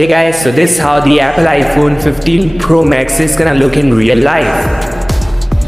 Hey guys, so this is how the Apple iPhone 15 Pro Max is gonna look in real life.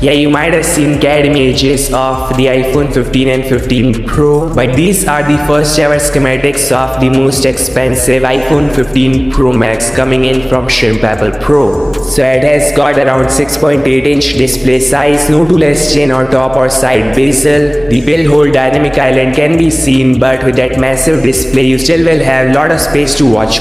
Yeah, you might have seen CAD images of the iPhone 15 and 15 Pro, but these are the first ever schematics of the most expensive iPhone 15 Pro Max coming in from Shrimp Apple Pro. So it has got around 6.8 inch display size, no toolless chin or top or side bezel. The build hole dynamic island can be seen, but with that massive display, you still will have lot of space to watch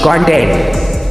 content.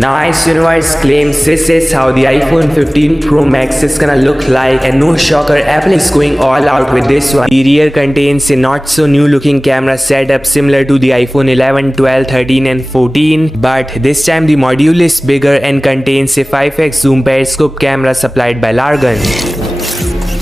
Now Ice Universe claims this is how the iPhone 15 Pro Max is gonna look like and no shocker Apple is going all out with this one. The rear contains a not so new looking camera setup similar to the iPhone 11, 12, 13 and 14 but this time the module is bigger and contains a 5x zoom periscope camera supplied by Largan.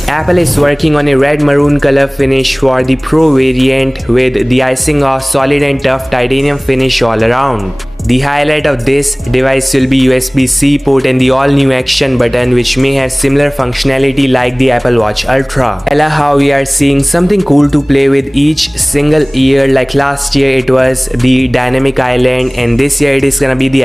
Apple is working on a red maroon color finish for the Pro variant with the icing of solid and tough titanium finish all around. The highlight of this device will be USB-C port and the all-new action button which may have similar functionality like the Apple Watch Ultra. Ella how we are seeing something cool to play with each single year like last year it was the dynamic island and this year it is gonna be the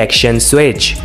action switch.